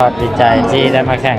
ก็ดีใจที่ได้มาแข่ง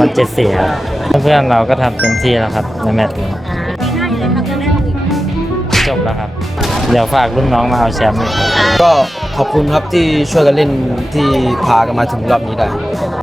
มันเจ็ดสี่ครับเพื่อนๆเราก็ทำเต็มที่แล้วครับในแมตช์นี้ปีหน้าอยู่ในพักแน่ๆอีกจบแล้วครับ เดี๋ยวฝากรุ่นน้องมาเอาแชมป์อีกครับก็ขอบคุณครับที่ช่วยกันเล่นที่พากันมาถึงรอบนี้ได้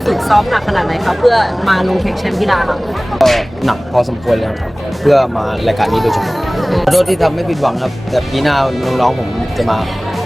ฝึกซ้อมหนักขนาดไหนครับเพื่อมาลงแข่งแชมป์กีฬาครับก็หนักพอสมควรเลยครับเพื่อมารายการนี้โดยเฉพาะขอโทษที่ทำให้ผิดหวังครับ แต่ปีหน้าน้องๆผมจะมา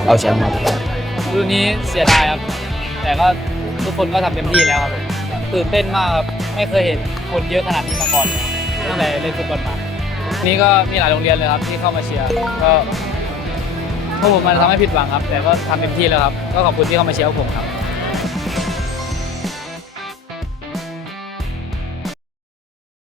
เอาแชมป์ครับรุ่นนี้เสียดายครับ แต่ก็ทุกคนก็ทำเต็มที่แล้วครับตื่นเต้นมากครับไม่เคยเห็นคนเยอะขนาดนี้มาก่อนเลยตั้งแต่เล่นฟุตบอลมา นี่ก็มีหลายโรงเรียนเลยครับที่เข้ามาเชียร์ก็พวกผมมันทำให้ผิดหวังครับ แต่ก็ทำเต็มที่แล้วครับ ก็ขอบคุณที่เข้ามาเชียร์พวกผมครับ